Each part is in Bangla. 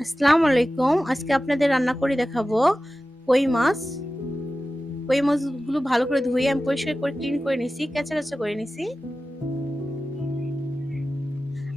আসসালামু আলাইকুম আজকে আপনাদের রান্না করে দেখাবো কই মাছ। কই মাছগুলো ভালো করে ধুয়ে আমি পরিষ্কার করে ক্লিন করে নিছি কাঁচা কাঁচা করে নিছি।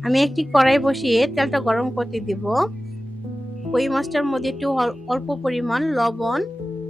আমি একটি কড়াই বসিয়ে তেলটা গরম করতে দিব। কই মাছটার মধ্যে একটু অল্প পরিমাণ লবণ,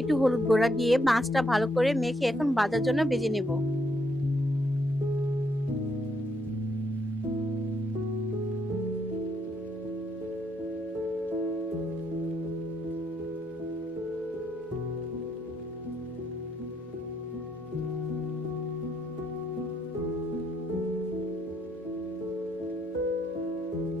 একটু হলুদ গুঁড়া দিয়ে মাছটা ভালো করে মেখে এখন বাজার জন্য বেজে নেব।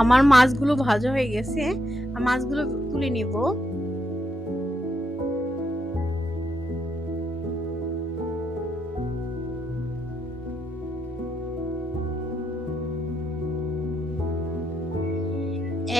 আমার মাছগুলো ভাজা হয়ে গেছে। মাছগুলো তুলে নিব।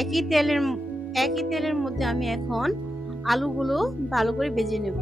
একই তেলের একই তেলের মধ্যে আমি এখন আলুগুলো ভালো করে ভেজে নেব।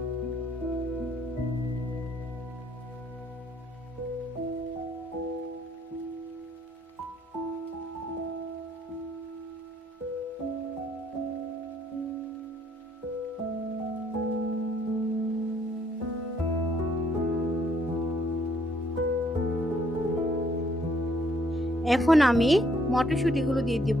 এখন আমি মটরশুঁটিগুলো দিয়ে দিব।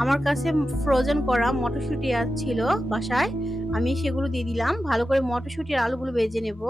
আমার কাছে ফ্রোজেন করা মটরশুঁটি ছিল বাসায়। আমি সেগুলো দিয়ে দিলাম। ভালো করে মটরশুঁটির আলুগুলো বেজে নেব।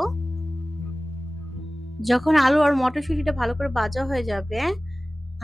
যখন আলু আর মটরশুঁটিটা ভালো করে ভাজা হয়ে যাবে,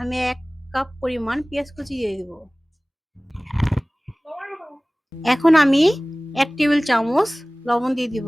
আমি এক কাপ পরিমাণ পেঁয়াজ কুচি দিয়ে দেব। এখন আমি এক টেবিল চামচ লবণ দিয়ে দিব।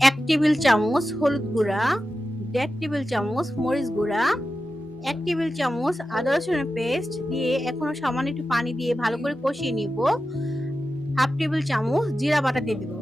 এক টেবিল চামচ হলুদ গুঁড়া, দেড় টেবিল চামচ মরিচ গুঁড়া, এক টেবিল চামচ আদা রসুনের পেস্ট দিয়ে এখনও সামান্য একটু পানি দিয়ে ভালো করে কষিয়ে নিব। হাফ টেবিল চামচ জিরা বাটা দিয়ে দিব।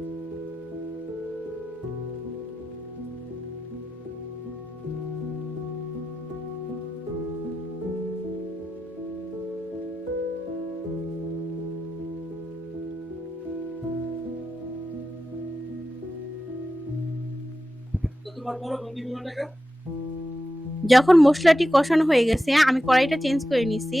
যখন মশলাটি কষানো হয়ে গেছে, আমি কড়াইটা চেঞ্জ করে নিছি।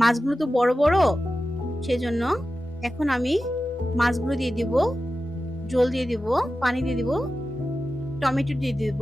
মাছগুলো তো বড় বড়, সেজন্য এখন আমি মাছগুলো দিয়ে দিব, জল দিয়ে দিব, পানি দিয়ে দিব, টমেটো দিয়ে দিব,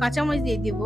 কাঁচামরিচ দিয়ে দিব।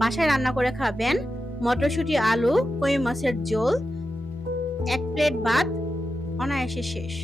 বাসায় রান্না করে খাবেন মটরশুঁটি, আলু, কই মাছের জল এক প্লেট ভাত, অনায়াসে শেষ।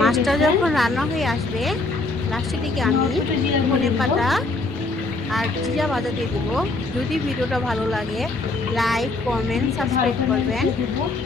মাছটা যখন রান্না হয়ে আসবে লাস্টের দিকে আমি ধনে পাতা আর জিরা ভাজা দিয়ে দেবো। যদি ভিডিওটা ভালো লাগে লাইক কমেন্ট সাবস্ক্রাইব করবেন।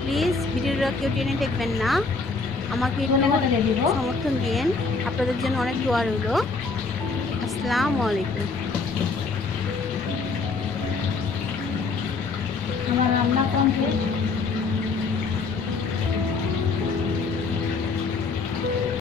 প্লিজ ভিডিওটা কেউ টেনে দেখবেন না। আমাকে সমর্থন দিন আপনাদের জন্য অনেক দোয়া রইল। আসসালামু আলাইকুম। আমার রান্না কমপ্লিট